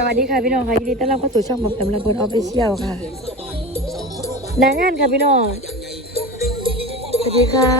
สวัสดีค่ะพี่น้องค่ะยินดีต้อนรับเข้าสู่ช่องหมอมแอมลำพูนออฟฟิเชียลค่ะนางงานค่ะพี่น้อง สวัสดีค่ะ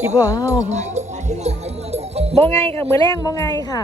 อีบ่เฮาบ่ไงค่ะมือแรงบ่ไงค่ะ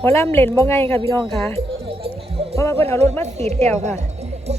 หมอลำเล่นบ่ไงค่ะพี่น้องค่ะ เพราะว่าเพิ่นเอารถมาสีดแล้วค่ะ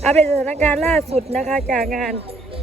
อัปเดตสถานการณ์ล่าสุดนะคะ จากงาน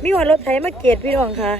มีวันรถไถมาเกตพี่น้องค่ะ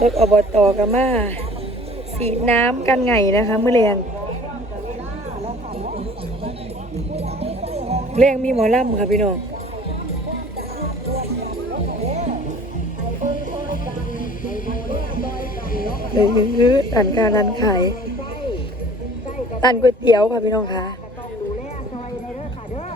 รถอบตกับมาสีน้ำกันไงนะคะเมื่อแรงแรงมีหมอลำค่ะพี่น้องเออตันการร้านขายตันก๋วยเตี๋ยวค่ะพี่น้องคะดูแลซอยในเด้อค่ะเด้อ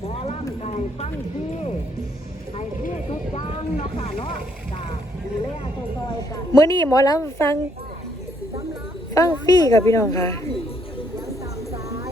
หมอลำไก่ฟังที่ มื่อนี้หมอลำฟัง ฟังฟี่ค่ะพี่น้องค่ะ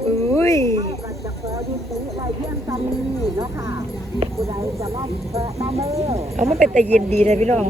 อุ้ยก็จะขอยุติไว้เอาะค่ะผู้ใดจะมาเพาะมาเมื่อเป็นแต่เย็นดีเลยพี่น้อง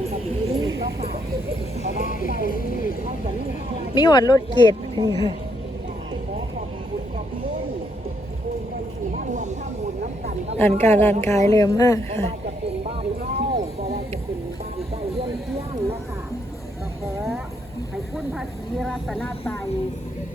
มีหวานรถเกตนี่ค่ะร้านการร้านขายเร็วมากค่ะ ขอให้คุณพระศรีรัตนตรัย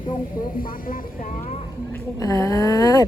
จงปกปักรักษาอาด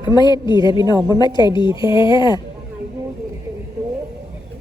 เพิ่นมาเฮ็ดดีแท้พี่น้องเพิ่นมาใจดีแท้ให้อยู่เย็นเป็นสุข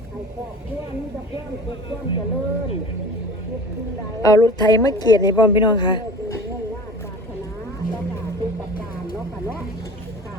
ให้ครอบครัวมีแต่ความสุขความเจริญทุกสิ่งใดเอารถไถมาเกียรติให้พร้อมพี่น้องค่ะมุ่งว่าปรารถนาแล้วค่ะทุกประการเนาะค่ะเนาะค่ะ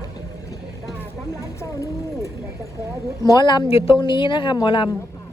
ค่ะสำหรับเจ้านี้อยากจะขอยุติหมอลำอยู่ตรงนี้นะคะ หมอลค่ะ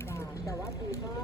ค่ะสวัสดีค่ะ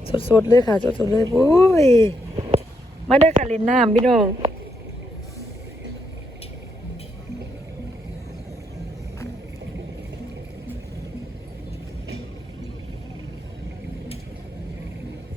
ำ สดๆเลยค่ะ สดๆเลยโอ้ยไมาได้ค่ะเล่นน้ำพี่น้อง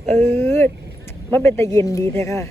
เออมันเป็นตะเย็นดีแท้ค่ะ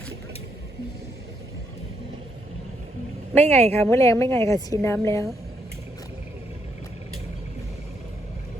ไม่ไงค่ะเมื่อแรงไม่ไงค่ะชีน้ำแล้ว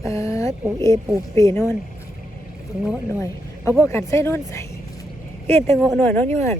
อาปูเอปูเปนอนเงาะหน่อย เอาพวกกันใส่นอนใส่เอ็นแต่งาะหน่อยเนาะนี่หัน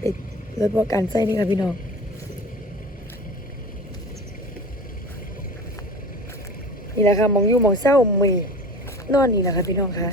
เอ้ยเลยพวกกันใส่นี่ค่ะพี่น้องนี่แหละค่ะมองอยู่มองเศร้ามีนอนนี่แหละค่ะพี่น้องค่ะ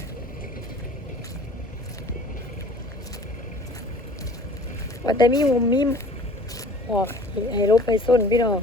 ว่าแต่มีมุมมีหอกให้ลบไปส้นพี่น้อง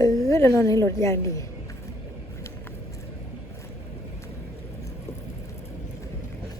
เออแล้วนอนในรถยางดี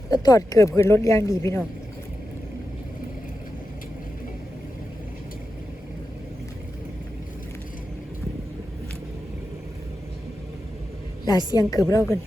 แล้วถอดเกือบขึ้นรถยางดีพี่น้องลาเสียงเกือบเรากัน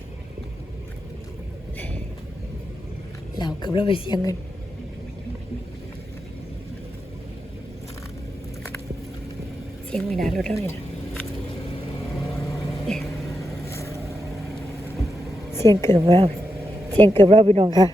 เราเกือบเราไปเสียงเงินเสียงไม่นานรถเท่าไหร่ละ เสียงเกือบเราเสียงเกือบเราพี่น้องค่ะ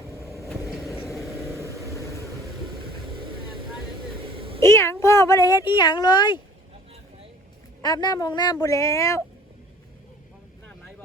อีหยังพ่อบ่ได้เฮ็ดอีหยังเลยอาบน้ำห้องน้ำบุแล้ว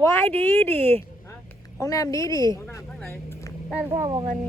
วายดีดีฮะห้องน้ำดีดีห้องน้ำข้างไหนด้านพ่อมองกัน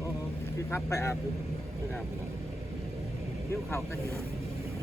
โอ้พี่พับไปอาบดูไปอาบหิ้วเข่าก็หิว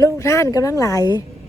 ลุงท่านกำลังไหล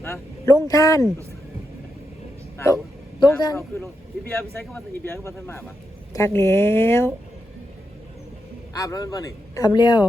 นะลุงท่าน ตามลงทางเขคือลงอีเบียร์ไปใช้เข้ามาอีเบียร์เข้ามาทำไมปะจักแล้วอาบแล้วมันบ่นี่อาบแล้ว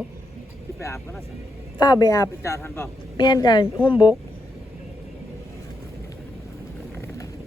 ที่ไปอาบก็น่าสั่งป้าไปอาบไปจ่าทันป่ะแม่นจะห่มบก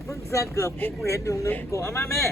มึงเสื้อเกือบกูกูเห็นอยู่นึงกูเอามาแม่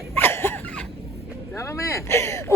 เอามาแม่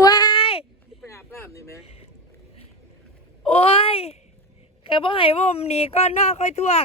ว้ายไปอาบน้ำนี่แม่โอ้ยแกบ่ให้ผมหนีก้อนนอกค่อยท่วง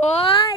โอ้ย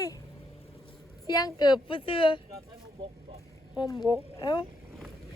เสียงเกือบผู้เสือจอดใช้มุมบกบ่ห่มบกเอ้า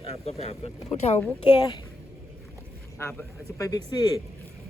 อาบก็ไปอาบกันผู้เฒ่าผู้แก่อาบจะไปบิ๊กซี่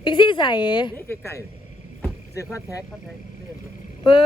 พิกซี่ใส่นี่ใกล้ๆเสียค่าแท็กค่าแท็กเปิ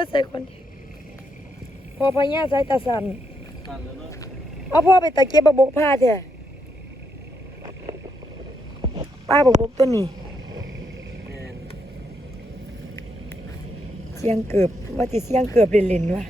ดใส่คนพอพญาใส่ตาสันเนั่นแล้วเนาะเอาพ่อไปตะเกียบบกบกผ้าเถอะป้าบกบกตัวนี้แม่นเสียงเกือบ ว่าสิเสียงเกือบเล่นๆวะ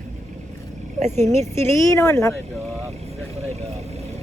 ว่าสิมิดซิลีนอนหลับได้ดเรื่องบ่ได้ดอก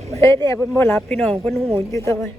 บ่ได้แต่เพิ่นบ่หลับพี่น้องเพิ่นหูอยู่แตะวัน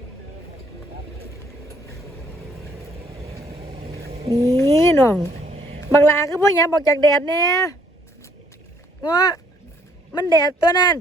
นี่น้องบักลาคือบ่หยังบอกจากแดดแน่งอมันแดดตัวนั้น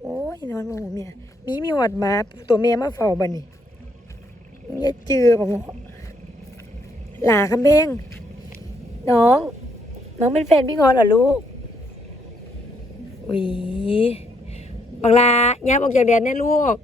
โอ้ยนอนบ่หูเมียมีมีหอดหมาตัวแม่มาเฝ้าบัดนี้อย่าจือบ่งอหลาคำเพง น้อง น้องเป็นแฟนพี่งอนเหรอลูกหวีบักลาย้ายออกจากแดนแน่ลูก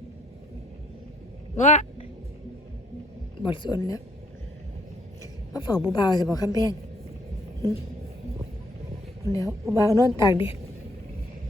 งะบอดสนแล้วมาเฝ้าบูบาวจะบอกคำแพงหึเดี๋ยวบูบาวนอนตากแดด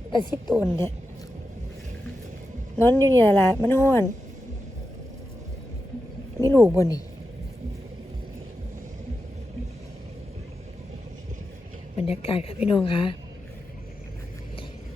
แต่สิบตนเด้นอนอยู่นี่ล่ะมันห้อน ไมีลูกบนนี่ บรรยากาศค่ะพี่น้องคะ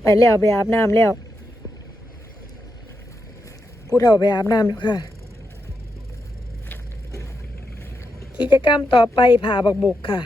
ไปแล้วไปอาบน้ำแล้ว ผู้เฒ่าไปอาบน้ำแล้วค่ะ กิจกรรมต่อไปผ่าบักบกค่ะ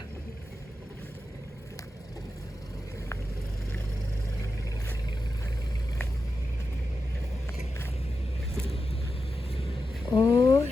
โอ้ย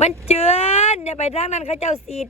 มันเจือนอย่าไปทางนั้นเขาเจ้าสีด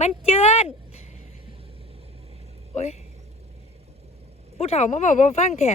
มันเจือน โอ้ยผู้เฒ่ามาบอกว่าฟังแท้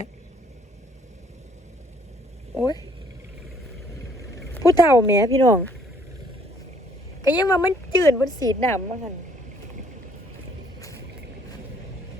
โอ้ยผู้เฒ่าแหม่พี่น้อง ก็ยังว่ามันจืดบนสีดน้ำมาหัน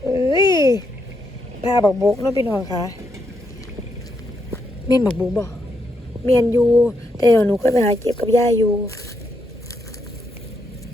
เอ้ยพาบักบกเนาะพี่น้องคะเมียนบักบกบ่เมียนอยู่ แต่เดี๋ยวหนูเคยไปหาเก็บกับย่าอยู่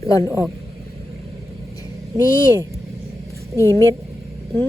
หล่อนออก นี่ นี่เม็ด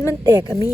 มันแตกกับมี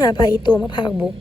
หาพาอีตัวมาพาบักบก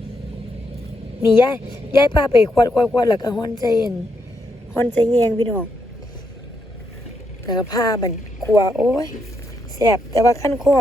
นี่ยายยายพาไปควดควดควดแล้วก็ฮอนใจเย็นฮอนใจแงงพี่น้องแล้วก็ผ้าบันขัวโอ้ยแสบแต่ว่าขั้นคอ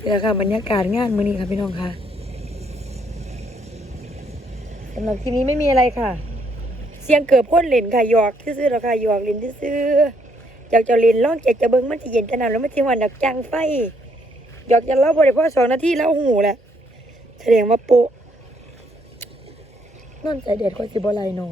นี่แหละค่ะบรรยากาศงานมื้อนี้ค่ะพี่น้องค่ะสำหรับที่นี้ไม่มีอะไรค่ะ เสียงเกือบพ่นเล่นค่ะหยอกซื่อๆแล้วค่ะหยอกเล่นซื่อ ๆอยากจะเล่นร้องอยากจะเบิ้งมันจะเย็นขนาดแล้วมันจะหวานดักจังไฟหยอกจะเล่าบ่ได้เพราะสองนาทีแล้วหูแหละแสดงว่าโปะนอนใจเด็ดกว่าสิบ่ไรนอ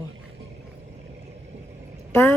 ป้า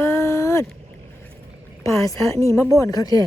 ดป่าสะนี่มาบ่อนคักแท้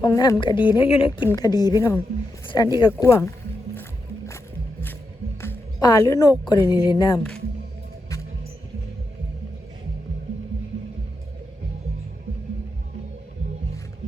ห้องน้ำก็ดีเนี่ยอยู่เนี่ยกินก็ดีพี่น้องสถานที่ก็กว้างป่าหรือนกก็ได้ในน้ำ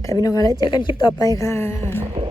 ค่ะพี่น้องคะแล้วเจอกันคลิปต่อไปค่ะ